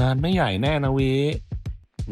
งานไม่ใหญ่แน่นะวิ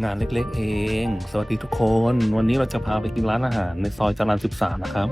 งานเล็กๆเอง สวัสดีทุกคน วันนี้เราจะพาไปกินร้านอาหารในซอยจรัญ13 นะครับ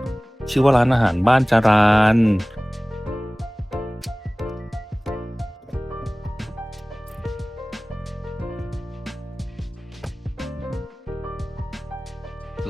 ชื่อว่าร้านอาหารบ้านจรัญ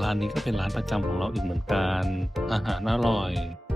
ร้านนี้ก็เป็นร้านประจำของเราอีกเหมือนกัน อาหารอร่อย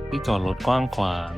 ที่จอดรถกว้างขวาง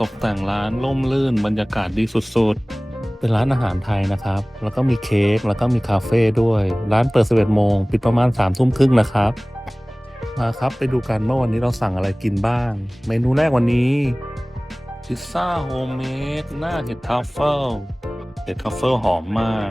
ตกแต่งร้านร่มรื่นบรรยากาศดีสุดๆ เป็นร้านอาหารไทยนะครับ แล้วก็มีเค้ก แล้วก็มีคาเฟ่ด้วย ร้านเปิด11โมง ปิดประมาณ3ทุ่มครึ่งนะครับ มาครับไปดูกันว่าวันนี้เราสั่งอะไรกินบ้าง เมนูแรกวันนี้พิซซ่าโฮมเมดหน้าเห็ดทัฟเฟิลเห็ดทัฟเฟิลหอมมาก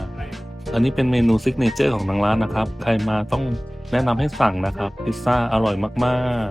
อันนี้เป็นเมนูซิกเนเจอร์ของทางร้านนะครับ ใครมาต้องแนะนำให้สั่งนะครับ พิซซ่าอร่อยมาก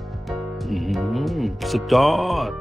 ๆอืมสุดยอด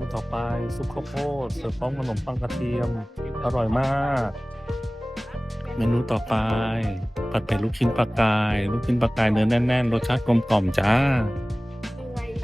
มนูต่อไปซุปข้าวโพดเสิร์ฟพร้อมขนมปังกระเทียม อร่อยมาก เมนูต่อไป ผัดเผ็ดลูกชิ้นปลากาย ลูกชิ้นปลากายเนื้อแน่นๆ รสชาติกลมกล่อมจ้า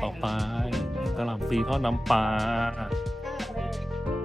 ต่อไปกระหล่ำปลีทอดน้ำปลา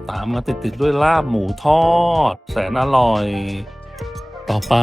ตามมาติดๆด้วยลาบหมูทอด แสนอร่อย ต่อไป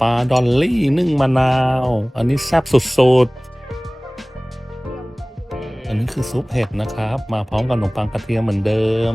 ปลาดอลลี่นึ่งมะนาว อันนี้แซ่บสุดๆ อันนี้คือซุปเห็ดนะครับ มาพร้อมกับขนมปังกระเทียมเหมือนเดิม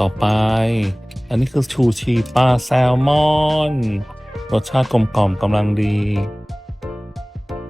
ต่อไป อันนี้คือชูชีปลาแซลมอน รสชาติกลมกล่อมกำลังดี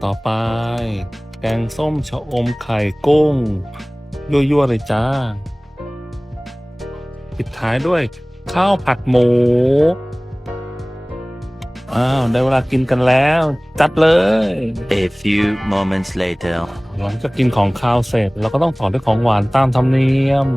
ต่อไป แกงส้มชะอมไข่กุ้ง ยั่วๆเลยจ้า ปิดท้ายด้วยข้าวผัดหมู อ้าวได้เวลากินกันแล้ว จัดเลย A few moments later. หลังจากกินของข้าวเสร็จเราก็ต้องต่อด้วยของหวานตามธรรมเนียม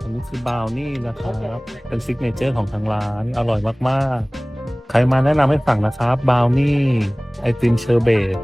อันนี้คือบราวนี่นะครับ เป็นซิกเนเจอร์ของทางร้าน อร่อยมากๆ ใครมาแนะนำให้สั่งนะครับบราวนี่ ไอติมเชอร์เบต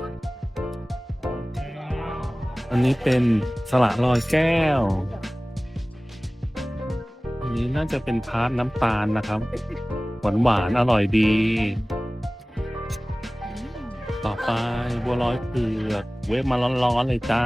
อันนี้เป็นสละลอยแก้ว อันนี้น่าจะเป็นพาร์ทน้ำตาลนะครับ หวานหวานอร่อยดี ต่อไปบัวลอยเผือกเวฟมาร้อนๆเลยจ้า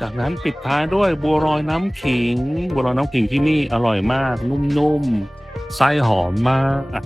จากนั้นปิดท้ายด้วยบัวลอยน้ำขิง บัวลอยน้ำขิงที่นี่อร่อยมาก นุ่มๆไส้หอมมากอ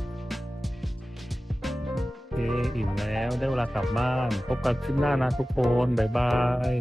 เคอิ่มแล้วได้เวลากลับบ้าน พบกันคลิปหน้านะทุกคน บ๊ายบาย